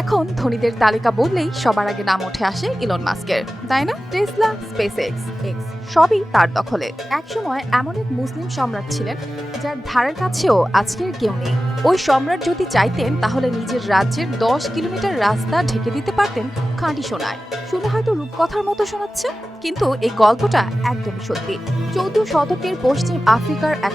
এখন ধনীদের তালিকা বললেই সবার আগে নাম উঠে আসে ইলন মাস্কের তাই না? টেসলা স্পেস এক্স এক্স সবই তার দখলে। একসময় এমন এক মুসলিম সম্রাট ছিলেন যার ধারের কাছেও আজকের কেউ নেই। ওই সম্রাট যদি চাইতেন, তাহলে নিজের রাজ্যের দশ কিলোমিটার রাস্তা ঢেকে দিতে পারতেন খাঁটি সোনায়। শুনে হয়তো রূপকথার মতো শোনাচ্ছে, কিন্তু এই গল্পটা একদমই সত্যি। চৌদ্দ শতকের পশ্চিম আফ্রিকার এক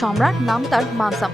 সম্রাট নাম তার মানসা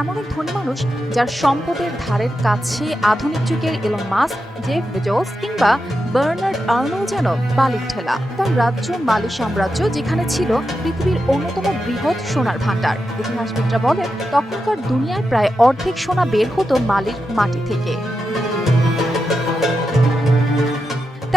এমন এক ধনী মানুষ যার সম্পদের ধারের কাছে আধুনিক যুগের এলন মাস্ক জেফ বেজোস কিংবা বার্নার্ড আর্নো যেন বালির ঠেলা। তার রাজ্য মালি সাম্রাজ্য যেখানে ছিল পৃথিবীর অন্যতম বৃহৎ সোনার ভাণ্ডার। ইতিহাসবিদরা বলেন, তখনকার দুনিয়ায় প্রায় অর্ধেক সোনা বের হতো মালির মাটি থেকে।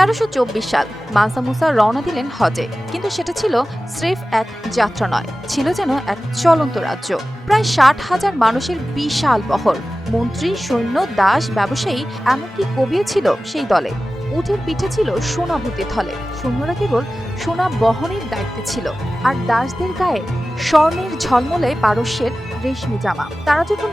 তেরোশো চব্বিশ সাল মানসা মুসা রওনা দিলেন হজে। কিন্তু সেটা ছিল স্রেফ এক যাত্রা নয়, ছিল যেন এক চলন্ত রাজ্য। প্রায় ষাট হাজার মানুষের বিশাল বহর। মন্ত্রী, সৈন্য, দাস, ব্যবসায়ী, এমনকি কবিও ছিল সেই দলে। উঠের পিঠে ছিল সোনা ভূতে থলে। সৈন্যরা কেবল সোনা বহনের দায়িত্বে ছিল। আর দাসদের গায়ে স্বর্ণের ঝলমলে পারস্যের রেশমি জামা। তারা যখন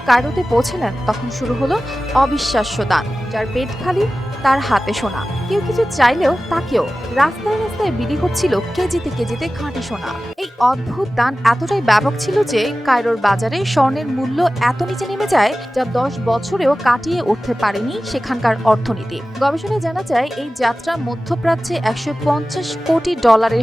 কায়রোতে পৌঁছলেন, তখন শুরু হলো অবিশ্বাস্য দান, যার পেট খালি তার হাতে সোনা। কেউ কিছু চাইলেও তাকেও। রাস্তায় রাস্তায় বিলি হচ্ছিল কেজিতে কেজিতে খাঁটি সোনা। এই অদ্ভুত দান এতটাই ব্যাপক ছিল যে কায়রোর বাজারে স্বর্ণের মূল্য এত নিচে নেমে যায় যা দশ বছরেও কাটিয়ে উঠতে পারেনি সেখানকার অর্থনীতি। গবেষণায় জানা যায়, এই যাত্রা মধ্যপ্রাচ্যে একশো পঞ্চাশ কোটি ডলারের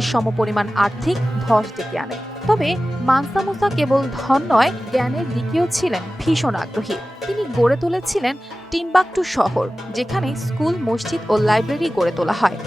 সমপরিমাণ আর্থিক ধস ডেকে আনে। তবে মানসা মুসা কেবল ধন নয়, জ্ঞানের দিকেও ছিলেন ভীষণ আগ্রহী। তিনি গড়ে তুলেছিলেন টিম্বাকটু শহর, যেখানে স্কুল, মসজিদ ও লাইব্রেরি গড়ে তোলা হয়।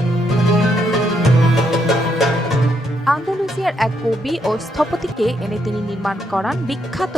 আন্দালুসিয়ার এক কবি ও স্থপতিকে এনে তিনি নির্মাণ করান বিখ্যাত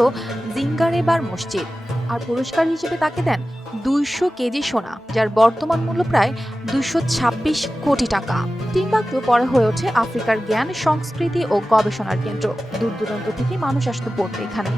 জিঙ্গারেবার মসজিদ। আর পুরস্কার হিসেবে তাকে দেন দুইশো কেজি সোনা, যার বর্তমান মূল্য প্রায় দুইশো ছাব্বিশ কোটি টাকা। টিম্বাকটু পরে হয়ে ওঠে আফ্রিকার জ্ঞান, সংস্কৃতি ও গবেষণার কেন্দ্র। দূর দূরান্ত থেকে মানুষ আসতে পড়তে এখানে।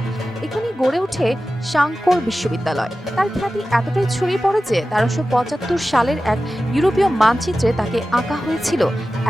এখানে গড়ে ওঠে শাঙ্কর বিশ্ববিদ্যালয়। তার খ্যাতি এতটাই ছড়িয়ে পড়ে যে তেরোশো পঁচাত্তর সালের এক ইউরোপীয় মানচিত্রে তাকে আঁকা হয়েছিল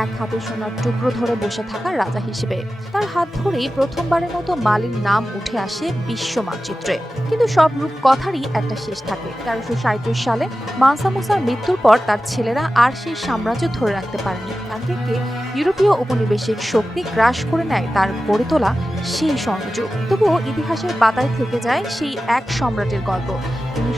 এক হাতে সোনার টুকরো ধরে বসে থাকা রাজা হিসেবে। তার হাত ধরেই প্রথমবারের মতো মালির নাম উঠে আসে বিশ্ব মানচিত্রে। কিন্তু সব রূপ কথারই একটা শেষ থাকে। তেরোশো সাঁত্রিশ সালে মানসা মুসার মৃত্যুর পর তার ছেলেরা আর সেই সাম্রাজ্য ধরে রাখতে পারেনি। একে ইউরোপীয় উপনিবেশিক শক্তি গ্রাস করে নেয় তার গড়ে তোলা সেই সংযোগ। তবুও ইতিহাসের পাতায় থেকে যায় সেই এক সম্রাটের গল্প। তিনি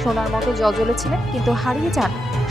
সোনার মতো জলজলে ছিলেন কিন্তু হারিয়ে যান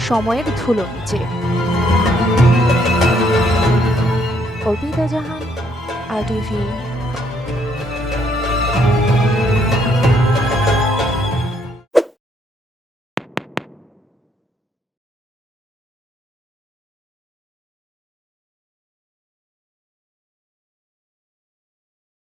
সময়ের ধুলো নিচে। অর্পিতা জাহান আর টিভি